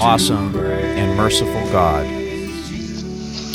awesome, and merciful God.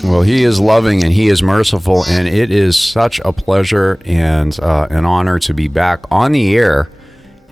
Well, He is loving and He is merciful, and it is such a pleasure and uh, an honor to be back on the air.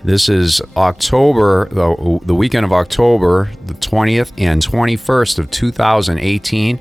This is October, the, the weekend of October, the 20th and 21st of 2018.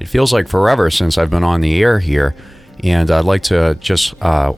It feels like forever since I've been on the air here, and I'd like to just uh,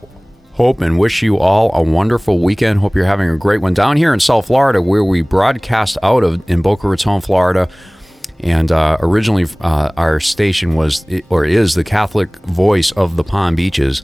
hope and wish you all a wonderful weekend. Hope you're having a great one down here in South Florida, where we broadcast out of in Boca Raton, Florida. And uh, originally, uh, our station was or is the Catholic voice of the Palm Beaches.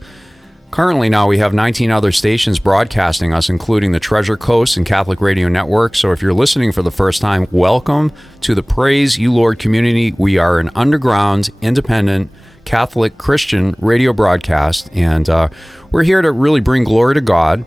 Currently, now we have 19 other stations broadcasting us, including the Treasure Coast and Catholic Radio Network. So, if you're listening for the first time, welcome to the Praise You Lord community. We are an underground, independent, Catholic Christian radio broadcast, and uh, we're here to really bring glory to God.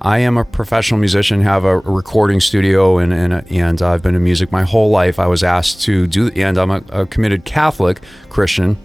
I am a professional musician, have a recording studio, and and, and I've been in music my whole life. I was asked to do, and I'm a, a committed Catholic Christian,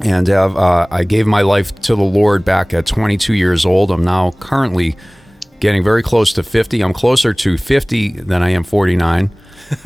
and have, uh, I gave my life to the Lord back at 22 years old. I'm now currently getting very close to 50. I'm closer to 50 than I am 49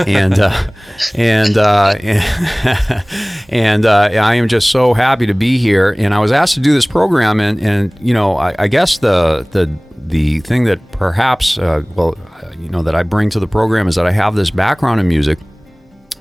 and uh, and uh, and uh, I am just so happy to be here. And I was asked to do this program, and and you know, I, I guess the the the thing that perhaps uh, well, you know, that I bring to the program is that I have this background in music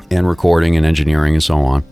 and recording and engineering and so on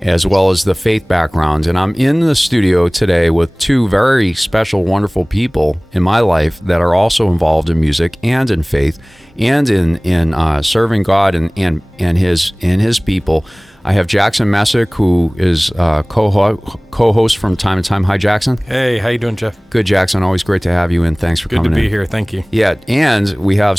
as well as the faith backgrounds. And I'm in the studio today with two very special, wonderful people in my life that are also involved in music and in faith and in in uh, serving God and and and his and his people. I have Jackson Messick, who is uh, co co-host from time to time. Hi, Jackson. Hey, how you doing, Jeff? Good, Jackson. Always great to have you in. Thanks for Good coming. Good to be in. here. Thank you. Yeah, and we have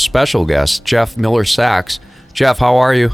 special guest Jeff Miller Sachs. Jeff, how are you?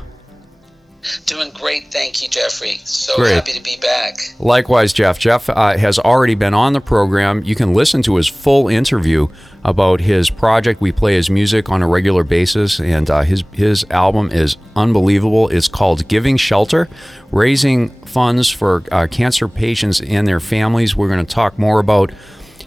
Doing great, thank you, Jeffrey. So Great. happy to be back. Likewise, Jeff. Jeff uh, has already been on the program. You can listen to his full interview about his project. We play his music on a regular basis, and uh, his his album is unbelievable. It's called "Giving Shelter," raising funds for uh, cancer patients and their families. We're going to talk more about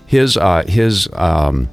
his uh, his um,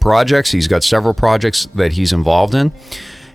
projects. He's got several projects that he's involved in,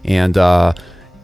and.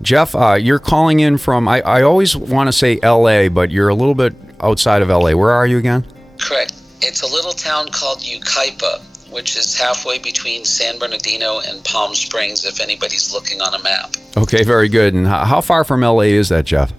Jeff, uh, you're calling in from, I, I always want to say LA, but you're a little bit outside of LA. Where are you again? Correct. It's a little town called Yucaipa, which is halfway between San Bernardino and Palm Springs, if anybody's looking on a map. Okay, very good. And how, how far from LA is that, Jeff?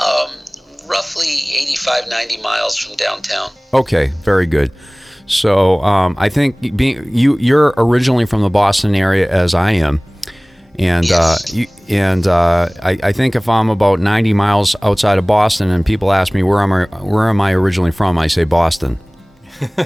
Um, roughly 85, 90 miles from downtown. Okay, very good. So um, I think being you you're originally from the Boston area as I am, and Yes. uh, you, and uh, I, I think if I'm about 90 miles outside of Boston and people ask me where am I where am I originally from, I say Boston.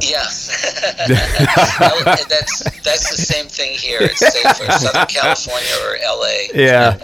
Yes. Well, that's, that's the same thing here. It's safer, Southern California or LA. Yeah.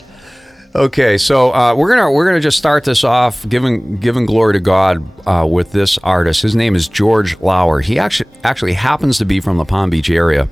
Okay, so uh, we're gonna we're gonna just start this off giving giving glory to God uh, with this artist. His name is George Lauer. He actually actually happens to be from the Palm Beach area,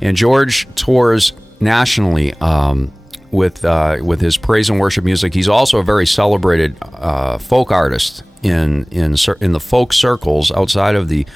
and George tours nationally um, with uh, with his praise and worship music. He's also a very celebrated uh, folk artist in in in the folk circles outside of the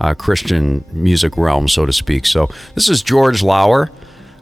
uh, Christian music realm, so to speak. So this is George Lauer.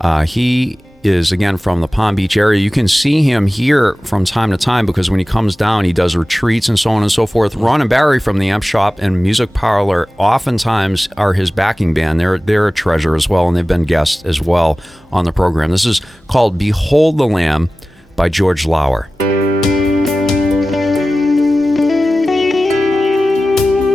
Uh, he is again from the Palm Beach area. You can see him here from time to time because when he comes down, he does retreats and so on and so forth. Ron and Barry from the Amp Shop and Music Parlor oftentimes are his backing band. They're they're a treasure as well, and they've been guests as well on the program. This is called "Behold the Lamb" by George Lauer.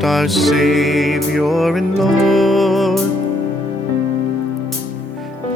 Christ, our Savior and Lord.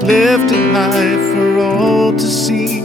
lifted high for all to see.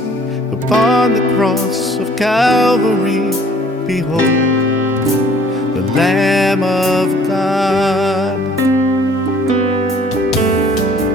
Upon the cross of Calvary, behold, the Lamb of God.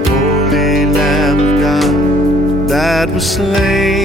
Holy Lamb of God that was slain,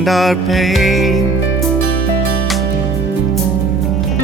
and our pain.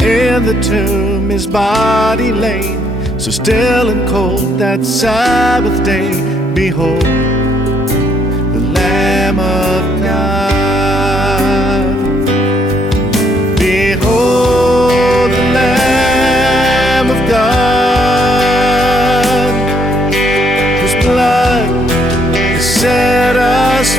In the tomb, his body lay, so still and cold that Sabbath day. Behold,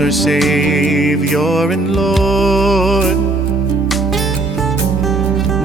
our Savior and Lord.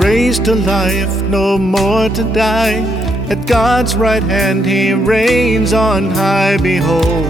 Raised to life, no more to die. At God's right hand, He reigns on high. Behold,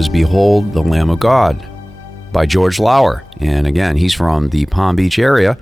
is Behold the Lamb of God by George Lauer. And again, he's from the Palm Beach area.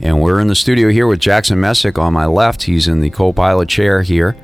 And we're in the studio here with Jackson Messick on my left. He's in the co pilot chair here.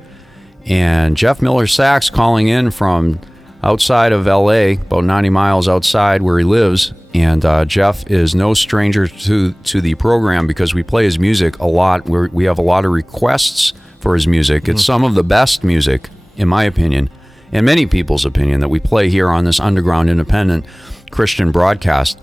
And Jeff Miller Sachs calling in from outside of LA, about 90 miles outside where he lives. And uh, Jeff is no stranger to, to the program because we play his music a lot. We're, we have a lot of requests for his music. It's some of the best music, in my opinion, and many people's opinion, that we play here on this underground independent Christian broadcast.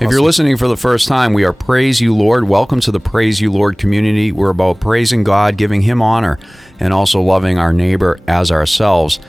If you're listening for the first time, we are Praise You Lord. Welcome to the Praise You Lord community. We're about praising God, giving Him honor, and also loving our neighbor as ourselves.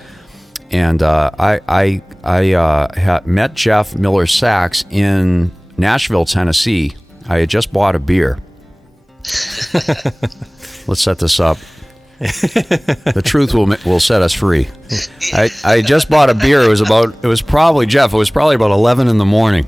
And uh, I I I uh, met Jeff Miller Sachs in Nashville, Tennessee. I had just bought a beer. Let's set this up. The truth will will set us free. I, I just bought a beer. It was about it was probably Jeff. It was probably about eleven in the morning.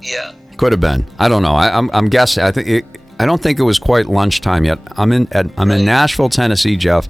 Yeah. Could have been. I don't know. I, I'm, I'm guessing. I think. It, I don't think it was quite lunchtime yet. I'm in. At, I'm in Nashville, Tennessee, Jeff,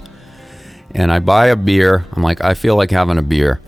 and I buy a beer. I'm like, I feel like having a beer,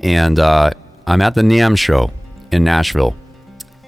and uh, I'm at the NAMM show in Nashville,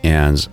and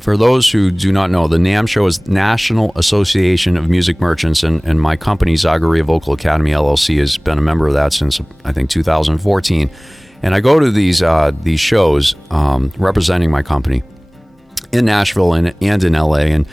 for those who do not know, the NAMM show is National Association of Music Merchants, and, and my company, Zagaria Vocal Academy LLC, has been a member of that since I think 2014. And I go to these uh, these shows um, representing my company in Nashville and, and in LA. And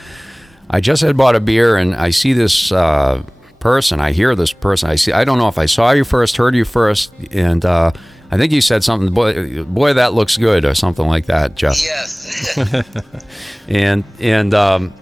I just had bought a beer, and I see this uh, person. I hear this person. I see. I don't know if I saw you first, heard you first, and uh, I think you said something. Boy, boy, that looks good, or something like that, Jeff. Yes. and and um,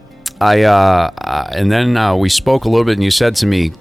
I uh, uh, and then uh, we spoke a little bit, and you said to me,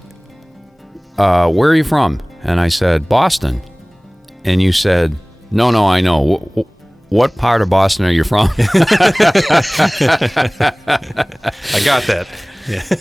uh, "Where are you from?" And I said, "Boston." And you said, "No, no, I know. Wh- wh- what part of Boston are you from?" I got that.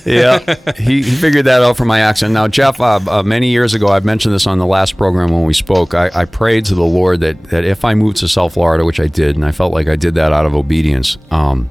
Yeah, he, he figured that out from my accent. Now, Jeff, uh, uh, many years ago, I've mentioned this on the last program when we spoke. I, I prayed to the Lord that, that if I moved to South Florida, which I did, and I felt like I did that out of obedience, um,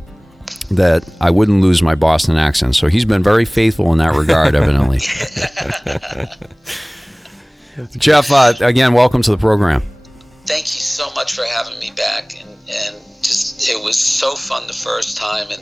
that I wouldn't lose my Boston accent. So he's been very faithful in that regard, evidently. Jeff, uh, again, welcome to the program. Thank you so much for having me back, and, and just it was so fun the first time, and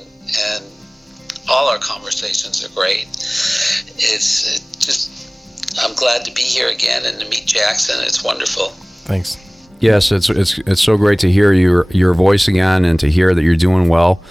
and all our conversations are great. It's it just I'm glad to be here again and to meet Jackson. It's wonderful. Thanks. Yes, it's it's it's so great to hear your your voice again and to hear that you're doing well.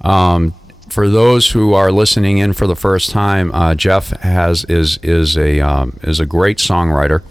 Um, for those who are listening in for the first time, uh, Jeff has is is a um, is a great songwriter,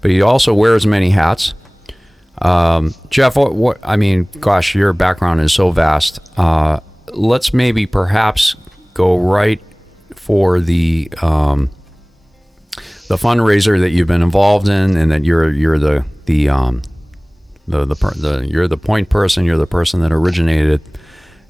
but he also wears many hats. Um, Jeff, what, what I mean, gosh, your background is so vast. Uh, let's maybe perhaps go right for the um, the fundraiser that you've been involved in, and that you're you're the the um, the the, the you're the point person, you're the person that originated, it.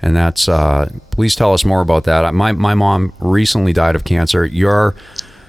and that's. Uh, please tell us more about that. My my mom recently died of cancer. Your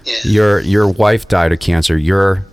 Yeah. your your wife died of cancer. You're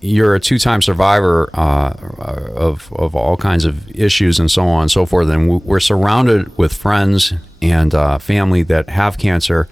you're a two-time survivor uh, of of all kinds of issues and so on and so forth. And we're surrounded with friends and uh, family that have cancer.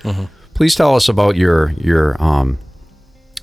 Please tell us about your your um,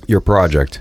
your project.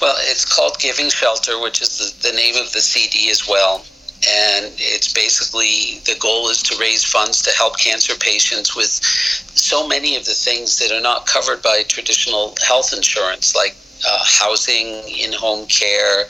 Well, it's called Giving Shelter, which is the, the name of the CD as well. And it's basically the goal is to raise funds to help cancer patients with so many of the things that are not covered by traditional health insurance, like uh, housing, in home care,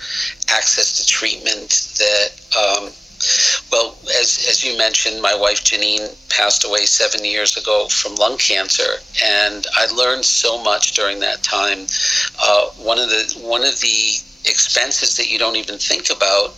access to treatment. That, um, well, as, as you mentioned, my wife Janine passed away seven years ago from lung cancer, and I learned so much during that time. Uh, one of the one of the expenses that you don't even think about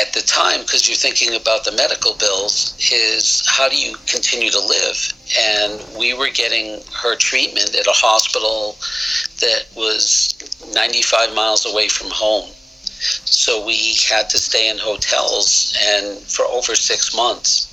at the time because you're thinking about the medical bills is how do you continue to live? And we were getting her treatment at a hospital that was 95 miles away from home. So we had to stay in hotels and for over six months.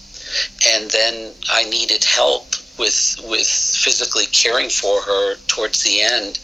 And then i needed help with with physically caring for her towards the end.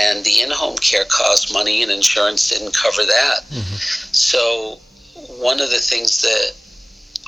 And the in-home care cost money and insurance didn't cover that. Mm-hmm. So one of the things that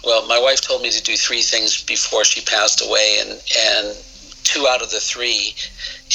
well my wife told me to do three things before she passed away and and two out of the three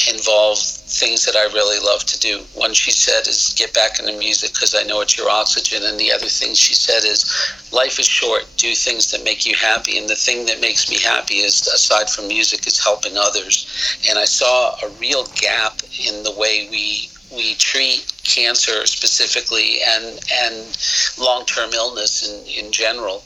involve things that I really love to do. One she said is get back into music because I know it's your oxygen, and the other thing she said is life is short. Do things that make you happy, and the thing that makes me happy is aside from music is helping others. And I saw a real gap in the way we we treat cancer specifically and and long-term illness in, in general.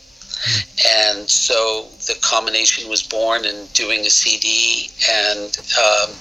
And so the combination was born in doing a CD and um,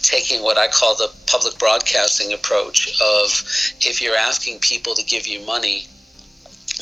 taking what I call the public broadcasting approach of if you're asking people to give you money,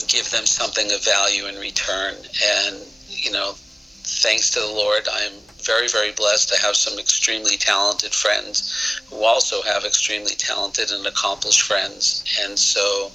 give them something of value in return. And, you know, thanks to the Lord, I'm very, very blessed to have some extremely talented friends who also have extremely talented and accomplished friends. And so,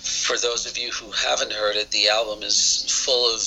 for those of you who haven't heard it, the album is full of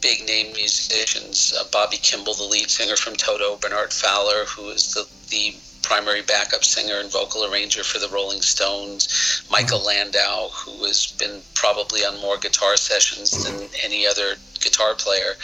big name musicians. Uh, Bobby Kimball, the lead singer from Toto, Bernard Fowler, who is the, the primary backup singer and vocal arranger for the Rolling Stones, Michael mm-hmm. Landau, who has been probably on more guitar sessions than any other guitar player,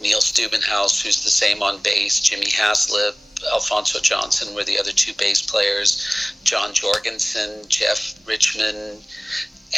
Neil Stubenhaus, who's the same on bass, Jimmy Haslip, Alphonso Johnson were the other two bass players, John Jorgensen, Jeff Richman,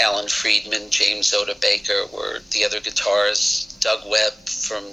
Alan Friedman, James Oda Baker were the other guitarists. Doug Webb from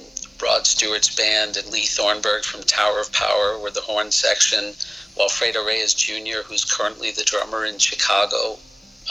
Rod Stewart's band and Lee Thornburg from Tower of Power were the horn section. Walfredo Reyes Jr., who's currently the drummer in Chicago,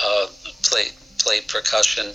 uh, played played percussion,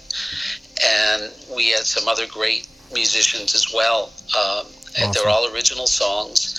and we had some other great musicians as well. Um, and they're all original songs,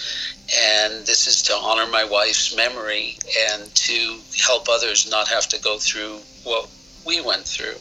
and this is to honor my wife's memory and to help others not have to go through what we went through.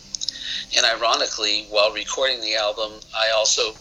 And ironically, while recording the album, I also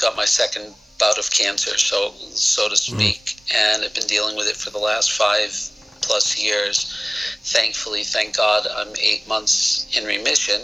got my second bout of cancer, so so to speak, and I've been dealing with it for the last five plus years. Thankfully, thank God, I'm eight months in remission,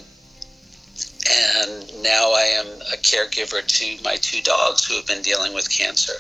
and now I am a caregiver to my two dogs who have been dealing with cancer,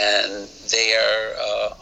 and they are uh,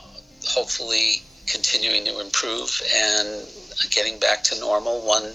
hopefully continuing to improve and getting back to normal. One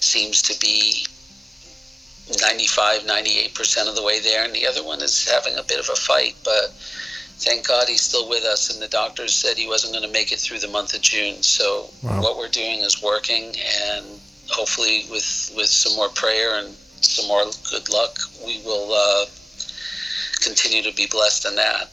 seems to be 95, 98% of the way there, and the other one is having a bit of a fight, but thank God he's still with us. And the doctors said he wasn't going to make it through the month of June. So Wow. what we're doing is working, and hopefully, with, with some more prayer and some more good luck, we will uh, continue to be blessed in that.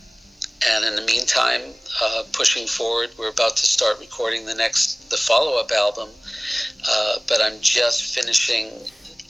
And in the meantime, uh, pushing forward, we're about to start recording the next, the follow-up album. Uh, but I'm just finishing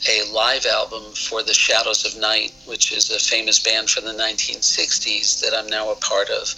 a live album for the Shadows of Knight, which is a famous band from the 1960s that I'm now a part of.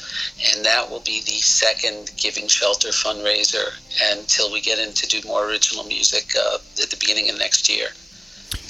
And that will be the second Giving Shelter fundraiser until we get in to do more original music uh, at the beginning of next year.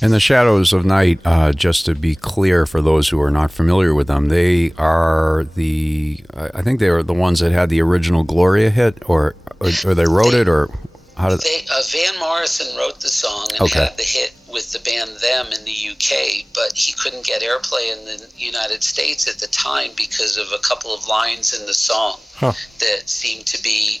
And the Shadows of Knight, uh, just to be clear for those who are not familiar with them, they are the, I think they were the ones that had the original Gloria hit, or or, or they wrote it, or how did? They, uh, Van Morrison wrote the song and Okay. had the hit with the band Them in the UK, but he couldn't get airplay in the United States at the time because of a couple of lines in the song Huh. that seemed to be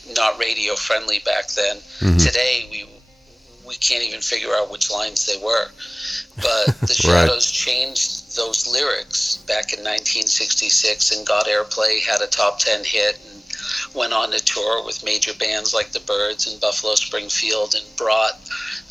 not radio friendly back then. Mm-hmm. Today we we can't even figure out which lines they were. But the Right. Shadows changed those lyrics back in 1966 and got airplay, had a top 10 hit, and went on to tour with major bands like the Byrds and Buffalo Springfield and brought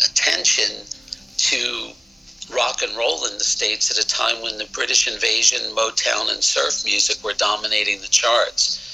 attention to rock and roll in the States at a time when the British invasion, Motown, and surf music were dominating the charts.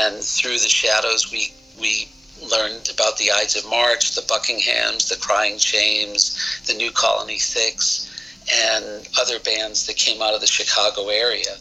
And through the shadows, we, we learned about the Ides of March, the Buckinghams, the Cryan' Shames, the New Colony Six, and other bands that came out of the Chicago area.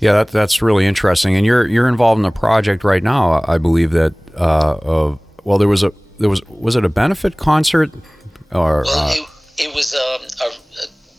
Yeah, that, that's really interesting. And you're you're involved in a project right now, I believe that. Uh, of well, there was a there was was it a benefit concert, or Well, uh, it, it was um, a,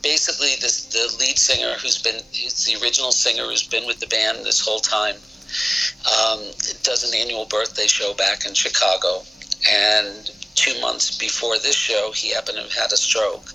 basically this, the lead singer who's been, it's the original singer who's been with the band this whole time, um, does an annual birthday show back in Chicago. And two months before this show, he happened to have had a stroke.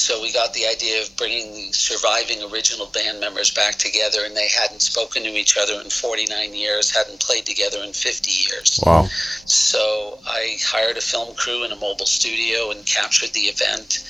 So we got the idea of bringing the surviving original band members back together, and they hadn't spoken to each other in 49 years, hadn't played together in 50 years. wow, So I hired a film crew in a mobile studio and captured the event.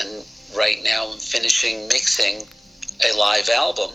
And right now I'm finishing mixing a live album,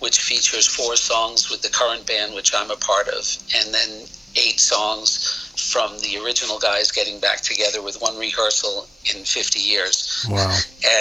which features four songs with the current band, which I'm a part of, and then eight songs from the original guys getting back together with one rehearsal in 50 years Wow.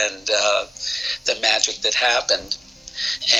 and uh, the magic that happened.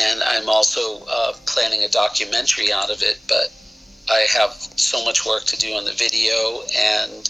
And I'm also uh, planning a documentary out of it, but I have so much work to do on the video, and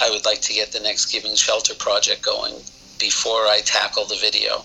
I would like to get the next Giving Shelter project going before I tackle the video.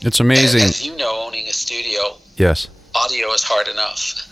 it's And amazing. as you know, owning a studio, Yes, audio is hard enough.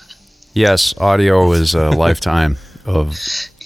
yes, audio is a lifetime of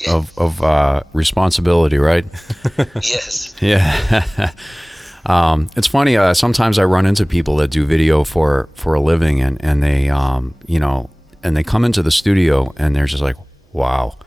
of of uh, responsibility, right? yes. Yeah. um, it's funny. Uh, sometimes I run into people that do video for for a living, and and they, um, you know, and they come into the studio and they're just like, wow,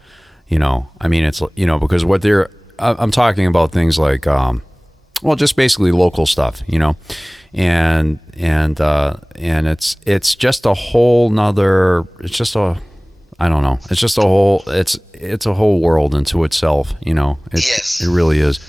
you know. I mean, it's you know because what they're I- I'm talking about things like, um, well, just basically local stuff, you know, and and uh, and it's it's just a whole nother. It's just a I don't know. It's just a whole. It's it's a whole world into itself. You know. It, Yes. It really is.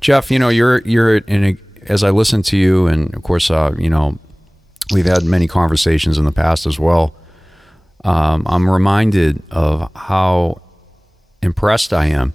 Jeff, you know, you're you're in a, as I listen to you, and of course, uh, you know, we've had many conversations in the past as well. Um, I'm reminded of how impressed I am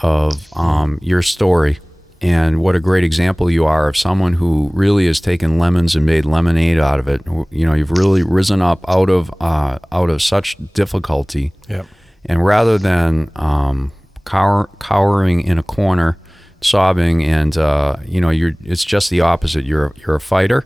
of um, your story and what a great example you are of someone who really has taken lemons and made lemonade out of it. You know, you've really risen up out of uh, out of such difficulty, Yep. and rather than um, cower, cowering in a corner, sobbing, and uh, you know, you're it's just the opposite. You're you're a fighter.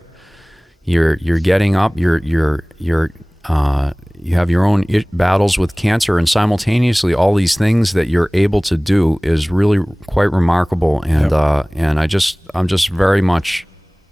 You're you're getting up. You're you're you're uh, you have your own battles with cancer, and simultaneously, all these things that you're able to do is really quite remarkable. And Yep. uh, and I just I'm just very much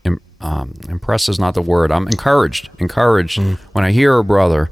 im- um, impressed is not the word. I'm encouraged. Encouraged when I hear a brother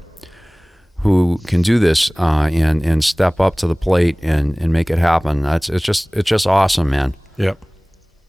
who can do this uh, and and step up to the plate and, and make it happen. That's it's just it's just awesome, man. Yep.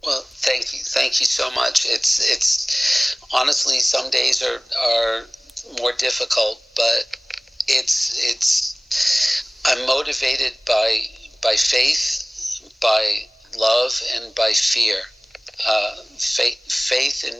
Well, thank you, thank you so much. It's it's honestly some days are are more difficult, but it's it's I'm motivated by by faith, by love, and by fear. Uh, faith, faith in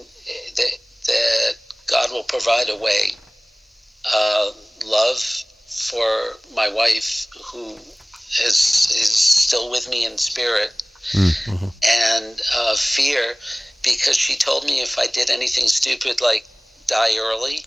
that that God will provide a way. Uh, love for my wife, who is is still with me in spirit and uh, fear because she told me if I did anything stupid like die early,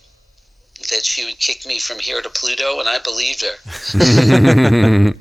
that she would kick me from here to Pluto, and I believed her.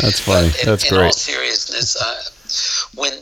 That's funny. in, That's in all seriousness, uh, when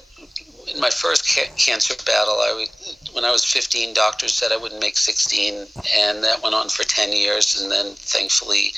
in my first ca- cancer battle, I would, when I was 15, doctors said I wouldn't make 16, and that went on for 10 years, and then thankfully,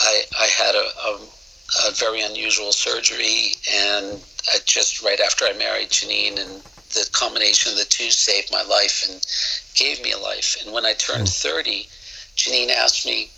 I I had a, a, a very unusual surgery, and I just right after I married Janine, and the combination of the two saved my life and gave me a life. And when I turned hmm. 30, Janine asked me,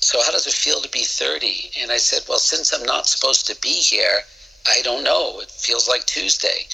so how does it feel to be 30 and i said well since i'm not supposed to be here i don't know. It feels like tuesday.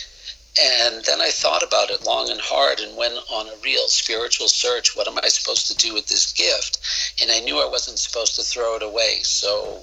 And then i thought about it long and hard and went on a real spiritual search. What am i supposed to do with this gift? And i knew i wasn't supposed to throw it away. So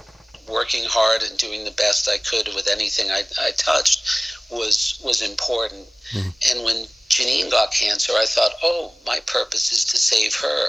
working hard and doing the best i could with anything i, I touched was was important Mm-hmm. and when janine got cancer i thought oh my purpose is to save her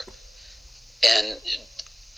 and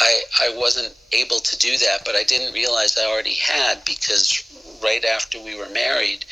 I, I wasn't able to do that, but I didn't realize I already had because right after we were married,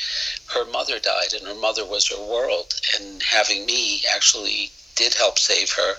her mother died, and her mother was her world. And having me actually did help save her.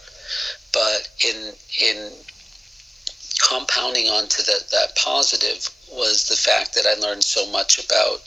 But in in compounding onto that that positive was the fact that I learned so much about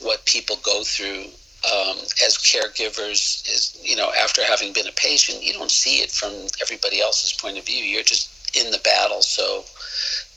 what people go through um, as caregivers is you know after having been a patient you don't see it from everybody else's point of view. You're just in the battle so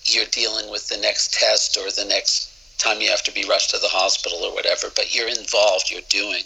you're dealing with the next test or the next time you have to be rushed to the hospital or whatever but you're involved you're doing.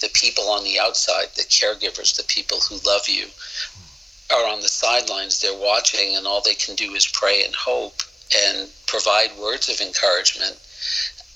The people on the outside the caregivers the people who love you are on the sidelines they're watching and all they can do is pray and hope and provide words of encouragement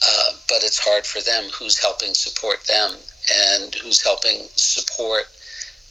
uh, but it's hard for them who's helping support them and who's helping support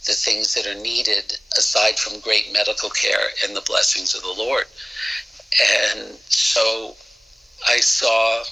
the things that are needed aside from great medical care and the blessings of the Lord. And so I saw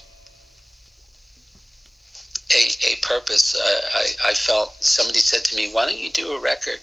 a, a purpose. I, I, I felt somebody said to me, Why don't you do a record?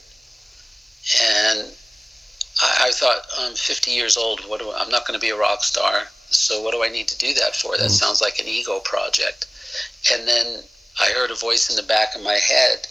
And I, I thought, I'm 50 years old. What do I, I'm not going to be a rock star. So what do I need to do that for? That mm-hmm. sounds like an ego project. And then I heard a voice in the back of my head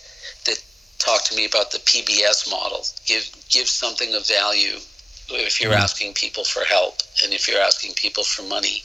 that talked to me about the PBS model. Give give something of value if you're mm-hmm. asking people for help and if you're asking people for money.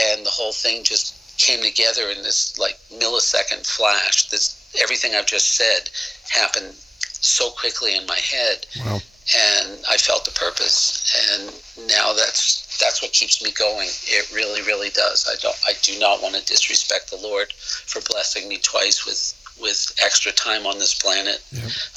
And the whole thing just came together in this like millisecond flash. This everything I've just said happened so quickly in my head Wow. and I felt the purpose, and now that's that's what keeps me going. It really, really does. I don't, I do not want to disrespect the Lord for blessing me twice with with extra time on this planet.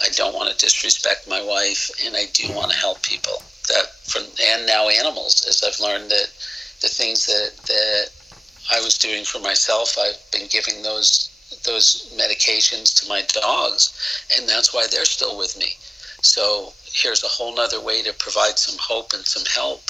I don't want to disrespect my wife, and I do want to help people. That from and now animals, as I've learned that the things that that I was doing for myself, I've been giving those those medications to my dogs, and that's why they're still with me. So here's a whole nother way to provide some hope and some help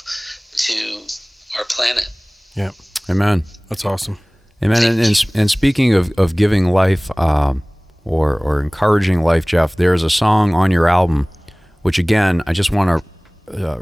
to our planet. Yeah. Amen. That's awesome. Amen. And, and, and speaking of, of giving life um, or, or encouraging life, Jeff, there's a song on your album, which again, I just want to uh,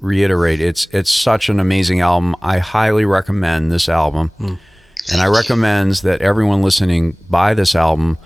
reiterate it's it's such an amazing album. I highly recommend this album, and I recommend that everyone listening buy this album,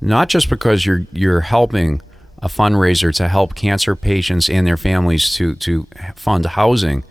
not just because you're you're helping a fundraiser to help cancer patients and their families to to fund housing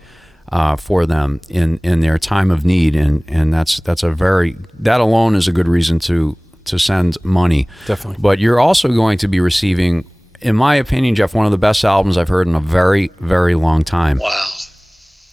uh, for them in in their time of need, and and that's that's a very that alone is a good reason to to send money. Definitely. But you're also going to be receiving, in my opinion, Jeff, one of the best albums I've heard in a very very long time. Wow.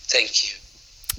Thank you.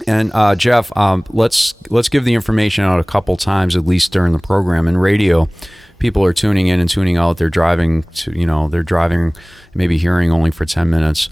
And uh, Jeff, um, let's let's give the information out a couple times at least during the program. In radio, people are tuning in and tuning out. They're driving to you know they're driving, maybe hearing only for ten minutes.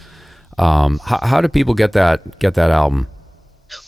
Um, how, how do people get that get that album?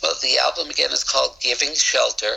Well, the album again is called Giving Shelter,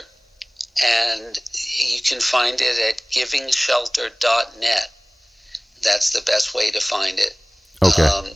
and you can find it at givingshelter.net. That's the best way to find it. Okay. Um,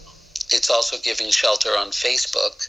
it's also Giving Shelter on Facebook,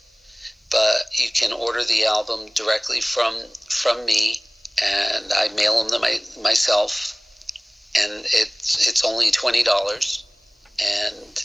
but you can order the album directly from from me, and I mail them to my, myself, and it's it's only twenty dollars, and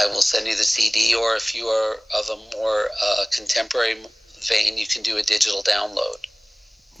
I will send you the CD, or if you are of a more uh, contemporary vein, you can do a digital download.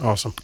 Awesome.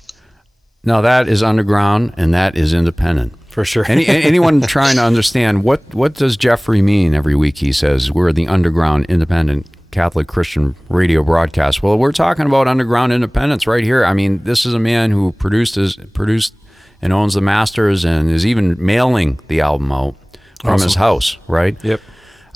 Now that is underground and that is independent. For sure. Any, anyone trying to understand what what does Jeffrey mean every week? He says we're the underground independent Catholic Christian radio broadcast. Well, we're talking about underground independence right here. I mean, this is a man who produced his produced and owns the masters and is even mailing the album out from his house, right? Yep.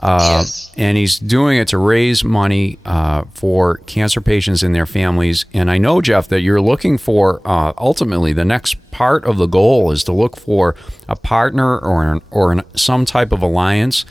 Uh, Yes. and he's doing it to raise money uh, for cancer patients and their families. And I know, Jeff, that you're looking for uh, ultimately the next part of the goal is to look for a partner or an, or an, some type of alliance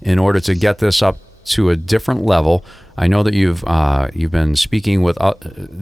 in order to get this up to a different level. I know that you've uh, you've been speaking with uh,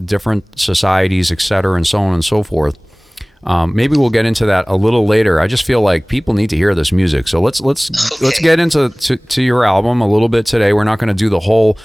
different societies, et cetera, and so on and so forth. Um, maybe we'll get into that a little later. I just feel like people need to hear this music. So let's let's let's get into to, to your album a little bit today. We're not going to do the whole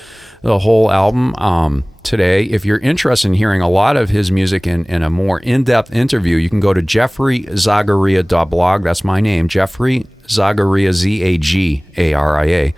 the whole album um, today. If you're interested in hearing a lot of his music in, in a more in depth interview, you can go to jeffreyzagaria.blog. That's my name, Jeffrey Zagaria Z A G A R I A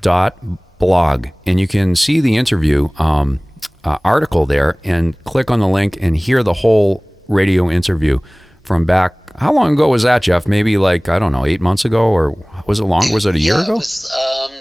dot blog and you can see the interview um, uh, article there and click on the link and hear the whole radio interview from back how long ago was that jeff maybe like i don't know eight months ago or was it long was it a year yeah, ago It was, um,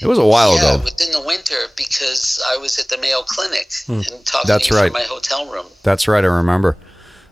it was a while yeah, ago within the winter because I was at the Mayo Clinic and talking Hmm. That's to right. from my hotel room. that's right i remember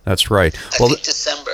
that's right I well think December.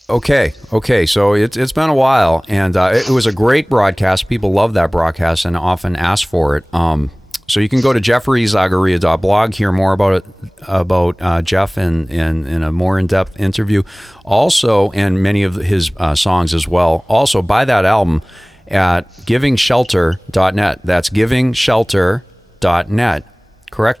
Okay, okay. So it's it's been a while, and uh, it, it was a great broadcast. People love that broadcast and often ask for it. Um, so you can go to jeffreyzagaria.blog, hear more about it about uh, Jeff and in, in a more in depth interview. Also, and many of his uh, songs as well. Also, buy that album at givingshelter.net. That's givingshelter.net. Correct,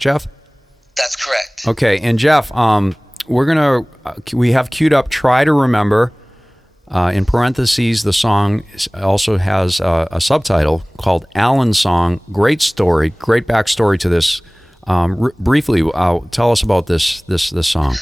Jeff? That's correct. Okay, and Jeff, um, we're gonna uh, we have queued up. Try to remember. Uh, in parentheses, the song also has uh, a subtitle called "Alan's Song." Great story, great backstory to this. Um, r- briefly, uh, tell us about this this this song.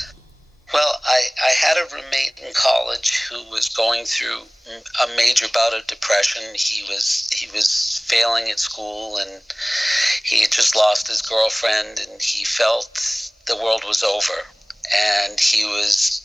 Well, I, I had a roommate in college who was going through a major bout of depression. He was he was failing at school, and he had just lost his girlfriend, and he felt the world was over, and he was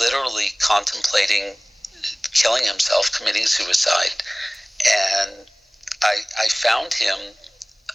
literally contemplating killing himself, committing suicide, and I I found him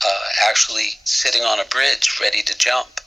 uh, actually sitting on a bridge, ready to jump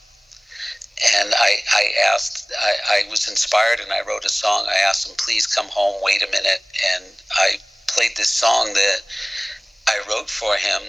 and I, I asked, I, I was inspired and I wrote a song. I asked him, please come home, wait a minute. And I played this song that I wrote for him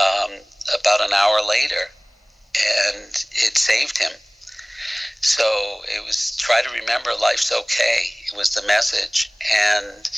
um, about an hour later, and it saved him. So it was try to remember life's okay. Was the message. And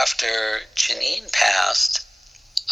after Janine passed,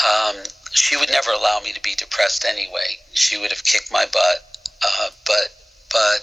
um, she would never allow me to be depressed anyway. She would have kicked my butt. Uh, but but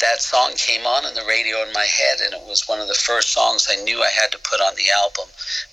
that song came on in the radio in my head, and it was one of the first songs I knew I had to put on the album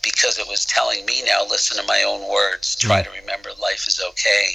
because it was telling me now, listen to my own words, try to remember life is okay.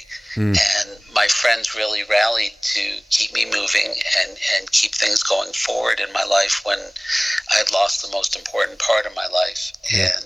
And my friends really rallied to keep me moving and, and keep things going forward in my life when I had lost the most important part of my life. And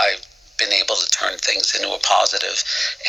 I've been able to turn things into a positive.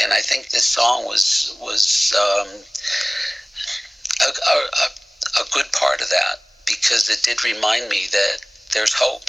And I think this song was was um, a, a, a, a good part of that because it did remind me that there's hope.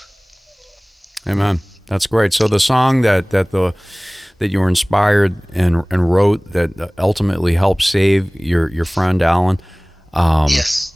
Amen. That's great. So the song that that the that you were inspired and and wrote that ultimately helped save your your friend Alan. Um, yes.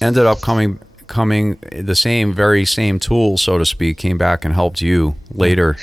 Ended up coming coming the same very same tool, so to speak, came back and helped you later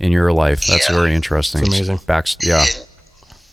in your life. That's Yeah. very interesting. It's amazing. Back, yeah.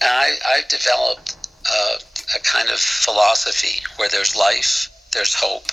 And I, I've developed uh, a kind of philosophy where there's life, there's hope.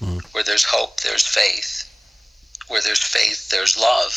Mm-hmm. Where there's hope, there's faith. Where there's faith, there's love.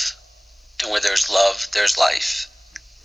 And where there's love, there's life.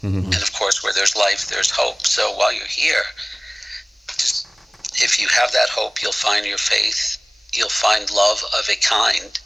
Mm-hmm. And of course, where there's life, there's hope. So while you're here, just if you have that hope, you'll find your faith. You'll find love of a kind,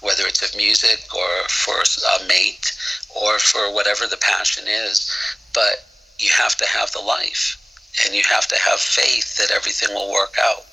whether it's of music or for a mate or for whatever the passion is. But you have to have the life and you have to have faith that everything will work out.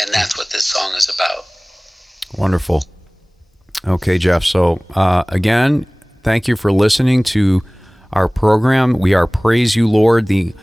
And that's what this song is about. Wonderful. Okay, Jeff. So, uh, again, thank you for listening to our program. We are Praise You, Lord, the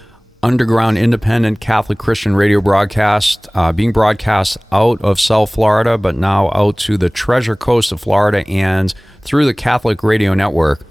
underground independent Catholic Christian radio broadcast, uh, being broadcast out of South Florida, but now out to the Treasure Coast of Florida and through the Catholic Radio Network.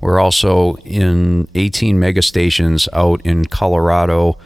We're also in 18 mega stations out in Colorado,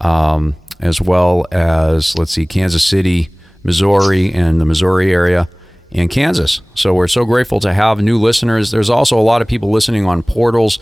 um, as well as, let's see, Kansas City, Missouri, and the Missouri area, and Kansas. So we're so grateful to have new listeners. There's also a lot of people listening on portals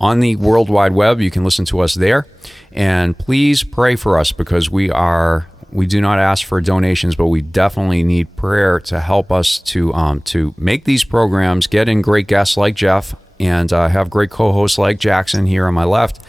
on the World Wide Web. You can listen to us there. And please pray for us because we are. We do not ask for donations, but we definitely need prayer to help us to um, to make these programs, get in great guests like Jeff, and uh, have great co-hosts like Jackson here on my left.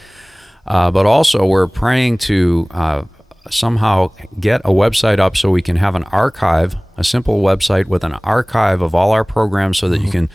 Uh, but also, we're praying to uh, somehow get a website up so we can have an archive, a simple website with an archive of all our programs so that you can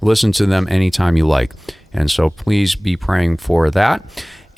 listen to them anytime you like. And so please be praying for that.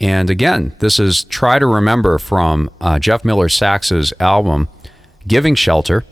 And again, this is Try to Remember from uh, Jeff Miller Sax's album, Giving Shelter.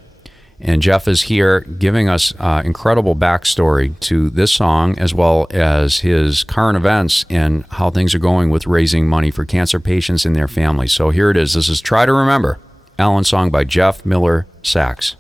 And Jeff is here giving us uh, incredible backstory to this song, as well as his current events and how things are going with raising money for cancer patients and their families. So here it is. This is Try to Remember, Alan song by Jeff Miller Sax.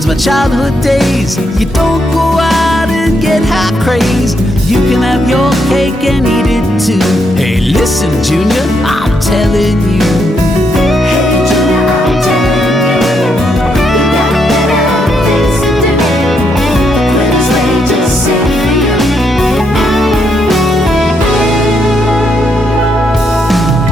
Since my childhood days. You don't go out and get high craze. You can have your cake and eat it too. Hey, listen, Junior, I'm telling you.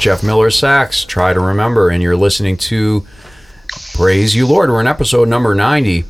Jeff Miller Sachs. Try to remember, and you're listening to Praise You Lord. We're in episode number 90.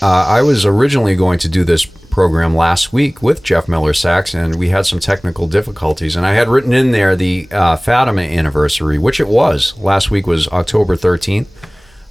Uh, I was originally going to do this program last week with Jeff Miller Sachs, and we had some technical difficulties. And I had written in there the uh, Fatima anniversary, which it was. Last week was October 13th.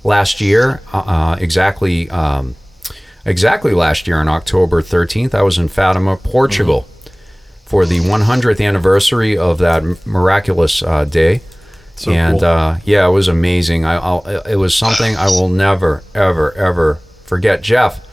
Last year, uh, uh, exactly, um, exactly last year on October 13th, I was in Fatima, Portugal, for the 100th anniversary of that miraculous uh, day So and cool. uh, yeah, it was amazing. I, I'll, it was something I will never, ever, ever forget. Jeff,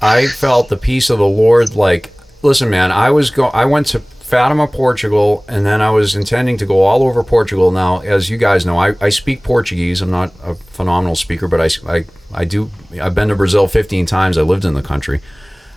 I felt the peace of the Lord. Like, listen, man, I was go. I went to Fatima, Portugal, and then I was intending to go all over Portugal. Now, as you guys know, I, I speak Portuguese. I'm not a phenomenal speaker, but I, I, I do. I've been to Brazil 15 times. I lived in the country.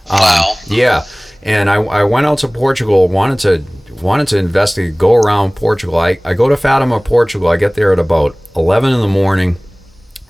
Wow. Yeah, and I, I went out to Portugal, wanted to wanted to investigate, go around Portugal. I, I go to Fatima, Portugal. I get there at about eleven in the morning.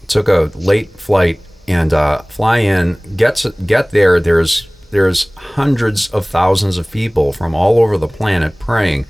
Took a late flight and uh, fly in. Get to, get there. There's there's hundreds of thousands of people from all over the planet praying.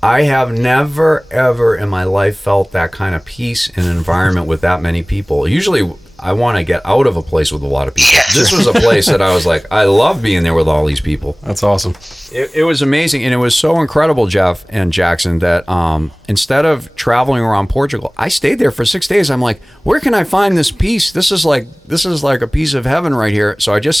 I have never ever in my life felt that kind of peace and environment with that many people. Usually I want to get out of a place with a lot of people. This was a place that I was like, I love being there with all these people. That's awesome. It, it was amazing, and it was so incredible, Jeff and Jackson, that um, instead of traveling around Portugal, I stayed there for six days. I'm like, where can I find this peace? This is like this is like a piece of heaven right here. So I just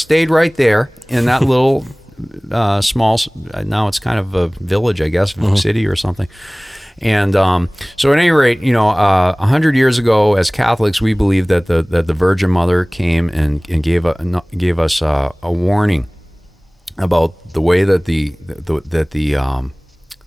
stayed right there in that little uh, small. Now it's kind of a village, I guess, city or something. And um, so, at any rate, you know, uh, a hundred years ago, as Catholics, we believe that the that the Virgin Mother came and, and gave a, gave us uh, a warning about the way that the, the that the um,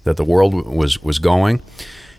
that the world was was going,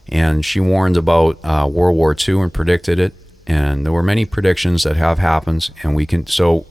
and she warned about uh, World War II and predicted it. And there were many predictions that have happened, and we can so.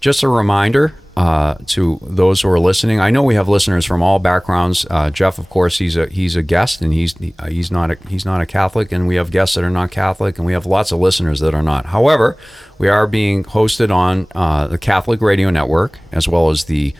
Just a reminder uh, to those who are listening. I know we have listeners from all backgrounds. Uh, Jeff, of course, he's a he's a guest, and he's uh, he's not a, he's not a Catholic, and we have guests that are not Catholic, and we have lots of listeners that are not. However, we are being hosted on uh, the Catholic Radio Network as well as the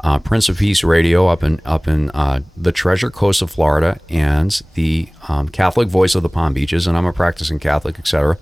uh, Prince of Peace Radio up in up in the Treasure Coast of Florida, and the um, Catholic Voice of the Palm Beaches. And I'm a practicing Catholic, etc.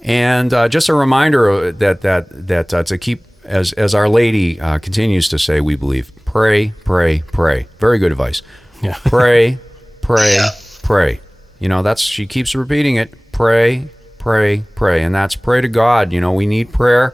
And uh, just a reminder that that that uh, to keep as as Our Lady uh, continues to say, we believe pray, pray, pray. Very good advice. Yeah. Pray, pray, pray. You know that's she keeps repeating it. Pray, pray, pray, and that's pray to God. You know we need prayer.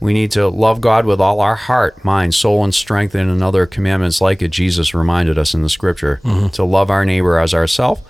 We need to love God with all our heart, mind, soul, and strength, and in other commandments like it. Jesus reminded us in the Scripture to love our neighbor as ourselves.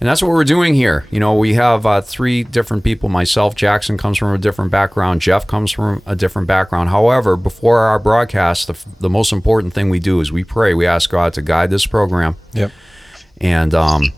And that's what we're doing here. You know, we have uh, three different people. Myself, Jackson comes from a different background. Jeff comes from a different background. However, before our broadcast, the, the most important thing we do is we pray. We ask God to guide this program, Yep. and um,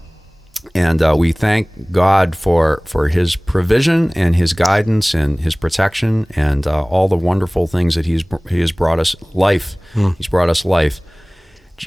and uh, we thank God for for His provision and His guidance and His protection and uh, all the wonderful things that He's He has brought us life. He's brought us life.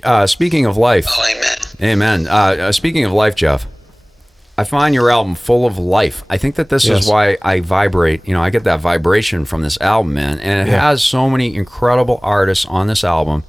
Uh, speaking of life, Oh, amen. Amen. Uh, uh, speaking of life, Jeff, I find your album full of life. I think that this Yes. is why I vibrate. You know, I get that vibration from this album, man. And it Yeah. has so many incredible artists on this album.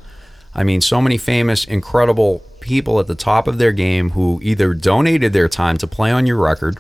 I mean, so many famous, incredible people at the top of their game who either donated their time to play on your record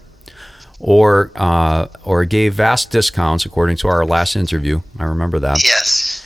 or uh, or gave vast discounts, according to our last interview. I remember that. Yes.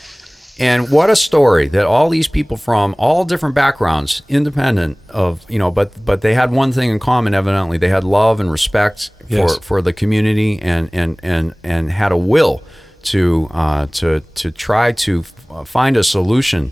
And what a story that all these people from all different backgrounds, independent of you know, but but they had one thing in common. Evidently, they had love and respect Yes. for for the community, and and and and had a will to uh, to to try to f- uh, find a solution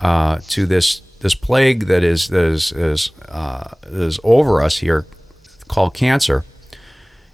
uh, to this this plague that is that is is, uh, is over us here, called cancer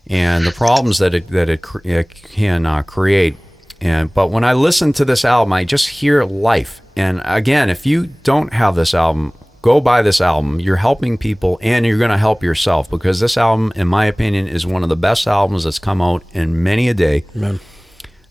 and the problems that it that it, cr- it can uh, create. And but when I listen to this album, I just hear life. And again, if you don't have this album, go buy this album. You're helping people, and you're going to help yourself because this album, in my opinion, is one of the best albums that's come out in many a day. Amen.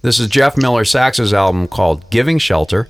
This is Jeff Miller Sax's album called Giving Shelter.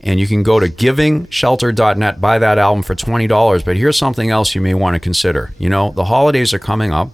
And you can go to givingshelter.net, buy that album for $20. But here's something else you may want to consider. You know, the holidays are coming up.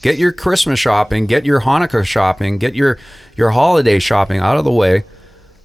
Get your Christmas shopping, get your Hanukkah shopping, get your, your holiday shopping out of the way.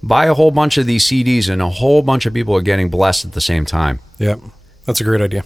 Buy a whole bunch of these CDs, and a whole bunch of people are getting blessed at the same time. Yep. That's a great idea.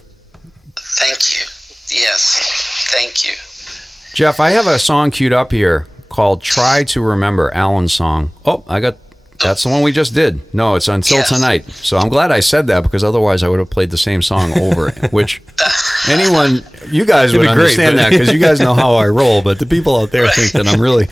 Thank you. Yes, thank you. Jeff, I have a song queued up here called "Try to Remember." Alan's song. Oh, I got. That's the one we just did. No, it's until Yes. tonight. So I'm glad I said that because otherwise I would have played the same song over. which anyone, you guys would It'd be great, understand but- that because you guys know how I roll. But the people out there think that I'm really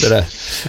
that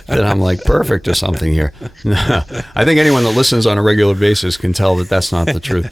I, that I'm like perfect or something here. I think anyone that listens on a regular basis can tell that that's not the truth.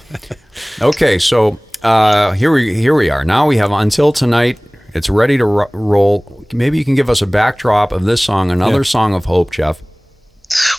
Okay, so uh, here we here we are. Now we have until tonight. It's ready to ro- roll. Maybe you can give us a backdrop of this song, another Yeah. song of hope, Jeff.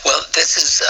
Well, this is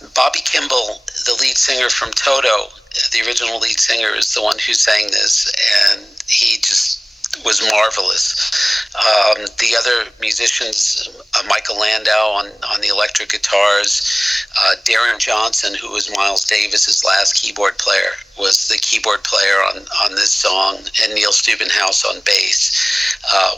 um, Bobby Kimball, the lead singer from Toto. The original lead singer is the one who sang this, and he just was marvelous. Um, the other musicians, uh, Michael Landau on, on the electric guitars, uh, Deron Johnson, who was Miles Davis's last keyboard player, was the keyboard player on, on this song, and Neil Stubenhaus on bass. Uh,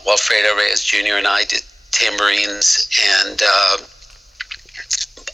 Wilfredo Reyes Jr. and I did tambourines, and uh,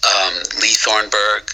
um, Lee Thornburg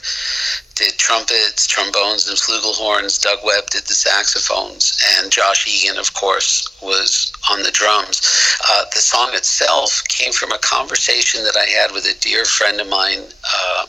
did trumpets, trombones, and flugelhorns. Doug Webb did the saxophones, and Josh Egan, of course, was on the drums. Uh, the song itself came from a conversation that I had with a dear friend of mine um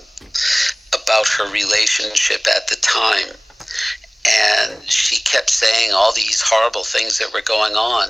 about her relationship at the time. And she kept saying all these horrible things that were going on,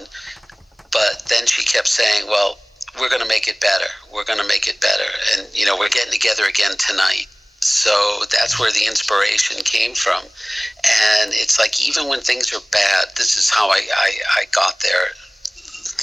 but then she kept saying, Well, we're going to make it better. We're going to make it better. And, you know, we're getting together again tonight. So that's where the inspiration came from. And it's like, even when things are bad, this is how I, I, I got there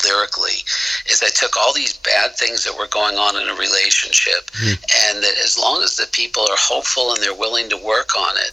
lyrically is I took all these bad things that were going on in a relationship and that as long as the people are hopeful and they're willing to work on it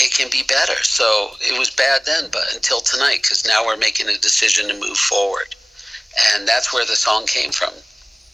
it can be better so it was bad then but until tonight because now we're making a decision to move forward and that's where the song came from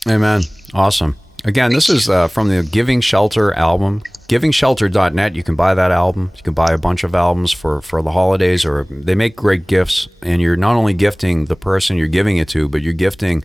Amen. Awesome. Again, this is uh, from the Giving Shelter album. GivingShelter.net. You can buy that album. You can buy a bunch of albums for, for the holidays, or they make great gifts. And you're not only gifting the person you're giving it to, but you're gifting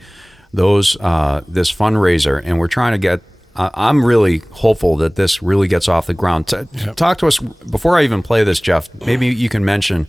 those uh, this fundraiser. And we're trying to get. I I'm really hopeful that this really gets off the ground. T- Talk to us before I even play this, Jeff. Maybe you can mention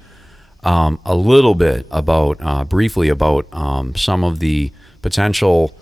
um, a little bit about uh, briefly about um, some of the potential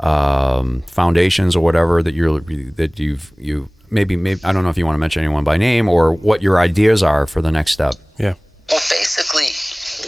um, foundations or whatever that you're that you've you maybe maybe I don't know if you want to mention anyone by name or what your ideas are for the next step. Yeah. Well, basically,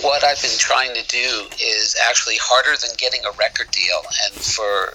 what I've been trying to do is actually harder than getting a record deal. And for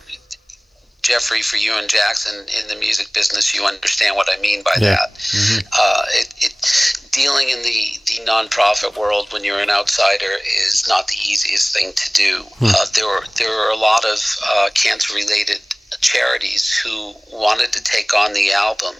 Jeffrey, for you and Jackson in the music business, you understand what I mean by Yeah. that. Uh, it, it, dealing in the, the nonprofit world when you're an outsider is not the easiest thing to do. Uh, there were there were a lot of uh, cancer related charities who wanted to take on the album,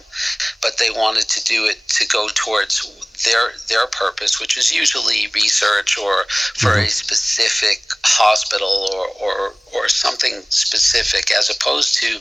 but they wanted to do it to go towards their their purpose, which is usually research or for a mm-hmm. specific hospital or, or or something specific, as opposed to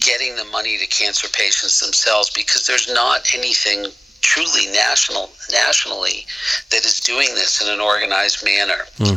getting the money to cancer patients themselves, because there's not anything truly national nationally that is doing this in an organized manner. Hmm.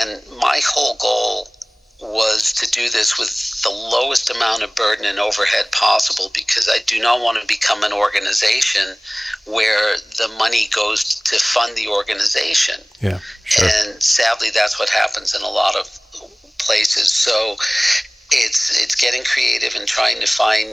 And my whole goal was to do this with the lowest amount of burden and overhead possible because I do not want to become an organization where the money goes to fund the organization. Yeah. And sadly, that's what happens in a lot of places. So it's it's getting creative and trying to find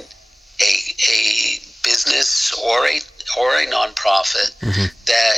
a a business or a or a nonprofit mm-hmm. that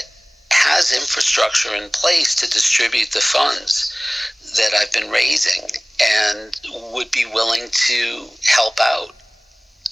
has infrastructure in place to distribute the funds that I've been raising and would be willing to help out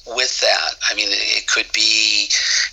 with that. I mean, it could be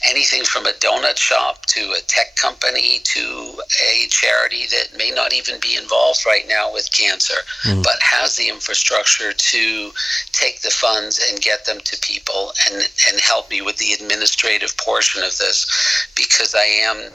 anything from a donut shop to a tech company to a charity that may not even be involved right now with cancer, hmm. but has the infrastructure to take the funds and get them to people and, and help me with the administrative portion of this because I am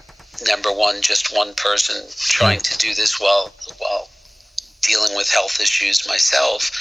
number one, just one person trying hmm. to do this while while dealing with health issues myself.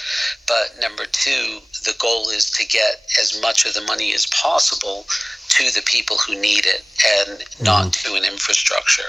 But number two, the goal is to get as much of the money as possible to the people who need it and not to an infrastructure.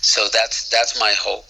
So that's that's my hope.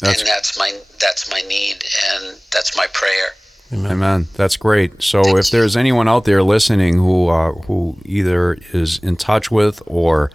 That's- and that's my that's my need and that's my prayer. Amen. That's great. So if there's anyone out there listening who uh, who either is in touch with or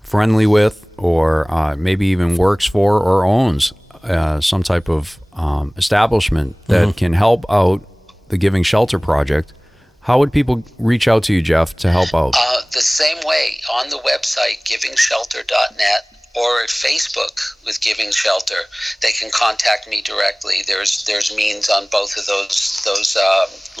friendly with, or uh, maybe even works for or owns uh, some type of um, establishment that can help out the Giving Shelter Project, how would people reach out to you, Jeff, to help out? Uh, the same way on the website, givingshelter.net, or at Facebook with Giving Shelter, they can contact me directly. There's there's means on both of those those uh,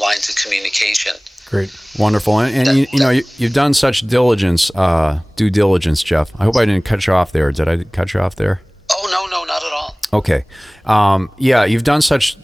lines of communication. Great. Wonderful, and, and you, you know you, you've done such diligence, uh, due diligence, Jeff. I hope I didn't cut you off there. Did I cut you off there? Oh no, no, not at all. Okay. Um, yeah, you've done such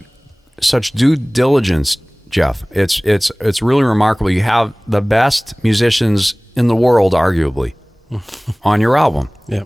such due diligence, Jeff. It's it's it's really remarkable. You have the best musicians in the world, arguably, on your album. Yeah.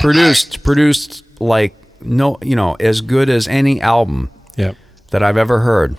Produced produced like no, you know, as good as any album Yeah. that I've ever heard.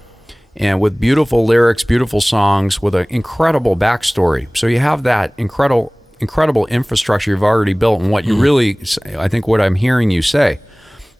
And with beautiful lyrics, beautiful songs, with an incredible backstory. So you have that incredible, incredible infrastructure you've already built. And what you really, I think, what I'm hearing you say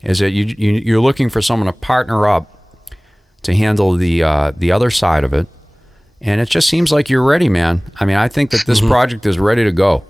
is that you, you you're looking for someone to partner up to handle the uh, the other side of it. And it just seems like you're ready, man. I mean, I think that this project is ready to go.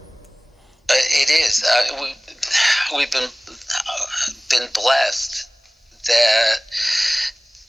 Uh, It is. Uh, we, we've been uh, been blessed that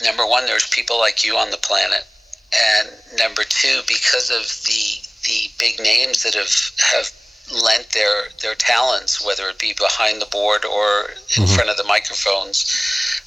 number one, there's people like you on the planet, and number two, because of the the big names that have have lent their their talents, whether it be behind the board or in front of the microphones,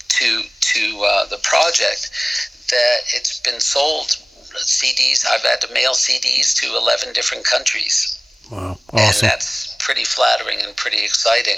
to to uh, the project, that it's been sold. CDs. I've had to mail CDs to 11 different countries Wow. and that's pretty flattering and pretty exciting.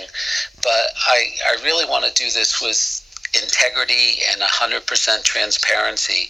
But I, I really want to do this with integrity and 100% transparency,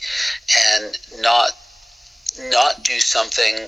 and not not do something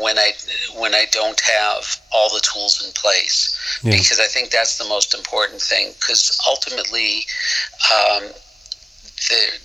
when I when I don't have all the tools in place. Yeah. Because I think that's the most important thing. Because ultimately, um, the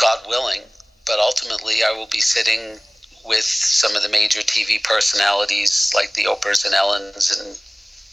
God willing, but ultimately I will be sitting with some of the major TV personalities like the Oprahs and Ellens and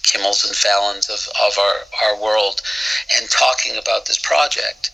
Kimmels and Fallons of, of our, our world and talking about this project.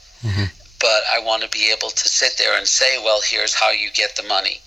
But I want to be able to sit there and say, well, here's how you get the money.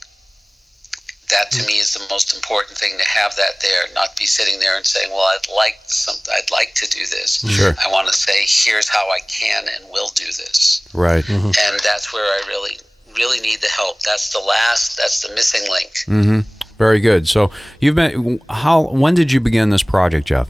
That to me is the most important thing to have that there, not be sitting there and saying, "Well, I'd like some, I'd like to do this." Sure. I want to say, "Here's how I can and will do this." Right. and that's where I really, really need the help. That's the last, that's the missing link. Mm-hmm. Very good. So you've been how? When did you begin this project, Jeff?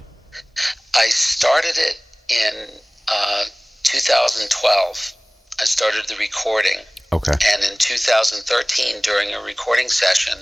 I started it in uh, 2012. I started the recording, Okay. and in 2013, during a recording session,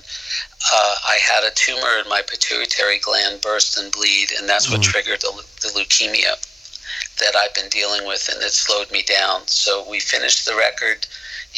uh, I had a tumor in my pituitary gland burst and bleed, and that's what triggered the, the leukemia that I've been dealing with, and it slowed me down. So we finished the record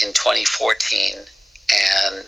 in 2014, and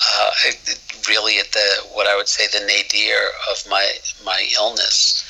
uh, it, really at the what I would say the nadir of my my illness.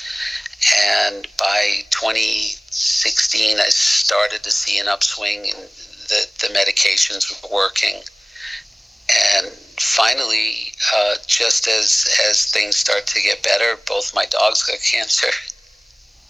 And by 2016, I started to see an upswing, and the the medications were working. And finally, uh, just as as things start to get better, both my dogs got cancer,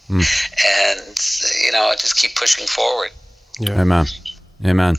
and you know I just keep pushing forward. Yeah. Amen. Amen.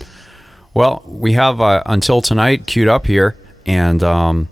Well, we have uh, until tonight queued up here, and um,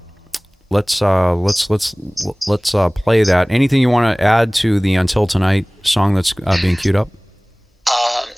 let's uh, let's let's let's uh, play that. Anything you want to add to the until tonight song that's uh, being queued up? Um,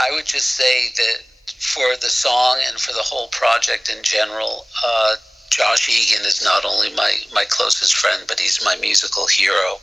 I would just say that for the song and for the whole project in general, uh, Josh Egan is not only my, my closest friend, but he's my musical hero.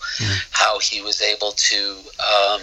How he was able to um,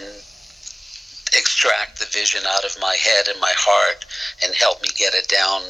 extract the vision out of my head and my heart and help me get it down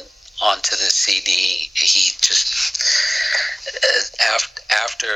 onto the CD. He just uh, after after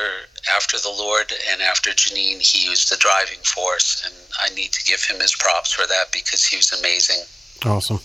after the Lord and after Janine, he was the driving force, and I need to give him his props for that because he was amazing. Awesome.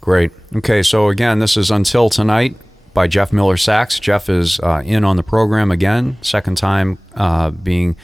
Great. Okay, so again, this is Until Tonight by Jeff Miller Sax. Jeff is uh, in on the program again, second time uh, being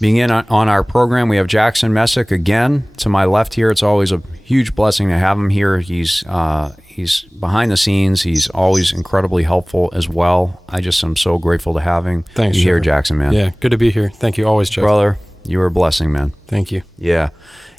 being in on, on our program. We have Jackson Messick again to my left here. It's always a huge blessing to have him here. He's uh, he's behind the scenes. He's always incredibly helpful as well. I just am so grateful to have him. Thanks, you here, Jackson, man. Yeah. Good to be here. Thank you. Always, Jeff. brother, you are a blessing, man. Thank you. Yeah.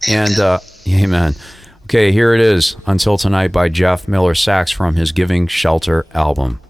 And uh amen. Okay, here it is. Until Tonight by Jeff Miller Sax from his Giving Shelter album.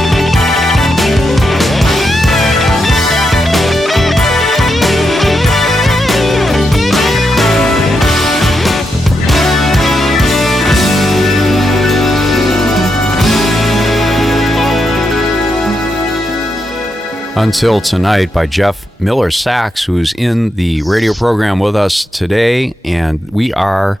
Until Tonight by Jeff Miller Sachs, who's in the radio program with us today. And we are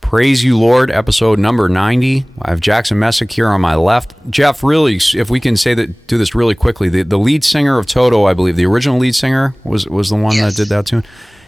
Praise You Lord, episode number 90. I have Jackson Messick here on my left. Jeff, really, if we can say that, do this really quickly, the, the lead singer of Toto, I believe, the original lead singer was, was the one Yes. that did that tune.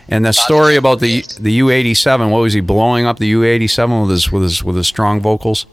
And the story about the the U87, what was he blowing up the U87 with his with his with his strong vocals?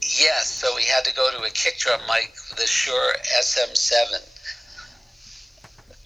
Yes, so we had to go to a kick drum mic, the Shure SM7.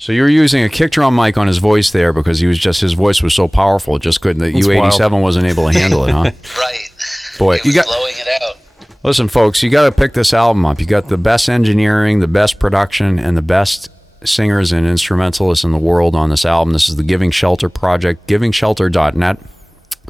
So you're using a kick drum mic on his voice there because he was just his voice was so powerful, it just couldn't. The That's U87 wasn't able to handle it, huh? Right. Boy, you got blowing it out. listen, folks. You got to pick this album up. You got the best engineering, the best production, and the best singers and instrumentalists in the world on this album. This is the Giving Shelter project, GivingShelter.net.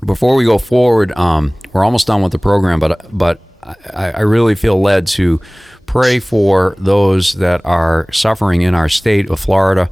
Before we go forward, um, we're almost done with the program, but but I, I really feel led to pray for those that are suffering in our state of Florida,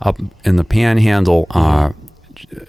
up in the Panhandle. Uh,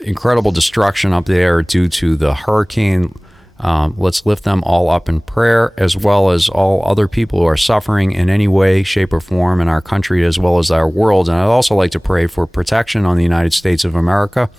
incredible destruction up there due to the hurricane. Um, let's lift them all up in prayer, as well as all other people who are suffering in any way, shape, or form in our country, as well as our world. And I'd also like to pray for protection on the United States of America,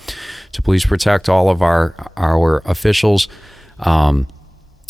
to please protect all of our our officials, um,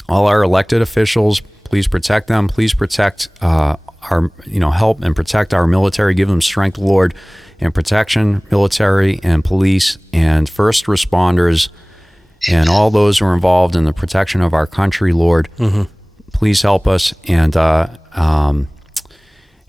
all our elected officials. Please protect them. Please protect uh, our, you know, help and protect our military. Give them strength, Lord, and protection, military and police and first responders and all those who are involved in the protection of our country, Lord. Please help us and uh, um,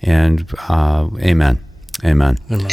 and uh, amen, amen. Amen.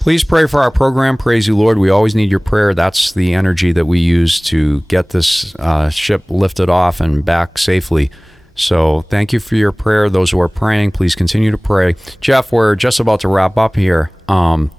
Please pray for our program. Praise you, Lord. We always need your prayer. That's the energy that we use to get this uh, ship lifted off and back safely. So thank you for your prayer. Those who are praying, please continue to pray. Jeff, we're just about to wrap up here. Um,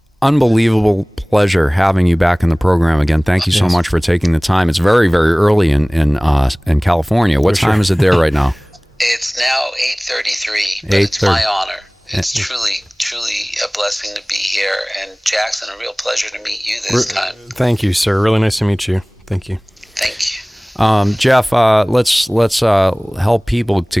unbelievable pleasure having you back in the program again. Thank you so Yes. much for taking the time. It's very, very early in in uh, in California. What For sure. time is it there right now? It's now 8:33, but it's 8:30. my honor. It's truly, truly a blessing to be here, and Jackson, a real pleasure to meet you this time. Thank you, sir. Really nice to meet you. Thank you. Thank you. Um, Jeff, uh, let's let's uh, help people to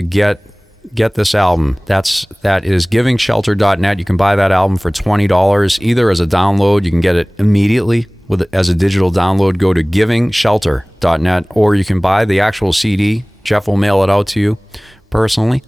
get get this album. That's that is givingshelter.net. You can buy that album for twenty dollars, either as a download. You can get it immediately with as a digital download. Go to givingshelter.net, or you can buy the actual CD. Jeff will mail it out to you personally.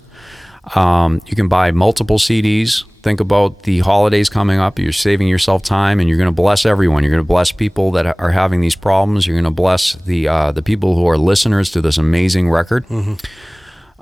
Um, you can buy multiple CDs. Think about the holidays coming up. You're saving yourself time, and you're going to bless everyone. You're going to bless people that are having these problems. You're going to bless the uh, the people who are listeners to this amazing record.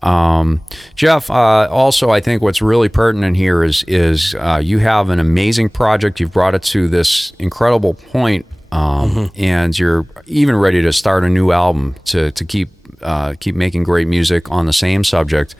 Um, Jeff, uh, also, I think what's really pertinent here is is uh, you have an amazing project. You've brought it to this incredible point, um, and you're even ready to start a new album to to keep uh, keep making great music on the same subject.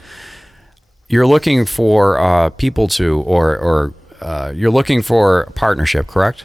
You're looking for uh, people to, or or uh, you're looking for partnership, correct?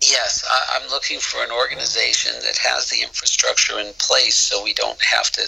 Yes, I, I'm looking for an organization that has the infrastructure in place so we don't have to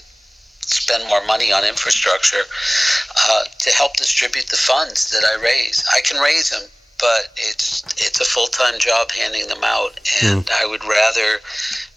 spend more money on infrastructure uh, to help distribute the funds that I raise. I can raise them, but it's it's a full time job handing them out, and hmm. I would rather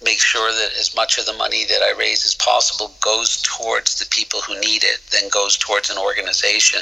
make sure that as much of the money that I raise as possible goes towards the people who need it than goes towards an organization.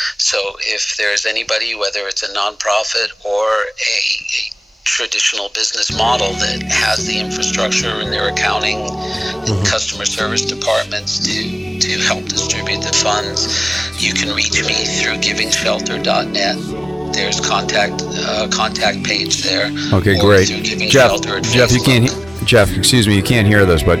So if there's anybody, whether it's a nonprofit or a, a traditional business model that has the infrastructure in their accounting and mm-hmm. customer service departments to, to help distribute the funds, you can reach me through givingshelter.net. There's contact uh, contact page there. Okay, great. Jeff, Jeff, you can't, Facebook. he- Jeff, excuse me, you can't hear this, but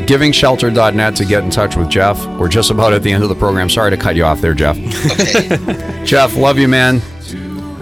givingshelter.net to get in touch with Jeff. We're just about at the end of the program. Sorry to cut you off there, Jeff. Okay, Jeff, love you, man.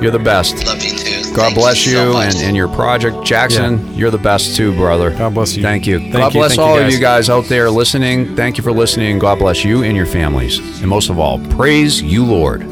You're the best. love you too. God Thank bless you, so and, and your project. Jackson, you're the best too, brother. God bless you. Thank you. Thank God you. bless Thank you, all of you guys out there listening. Thank you for listening. God bless you and your families. And most of all, praise you, Lord.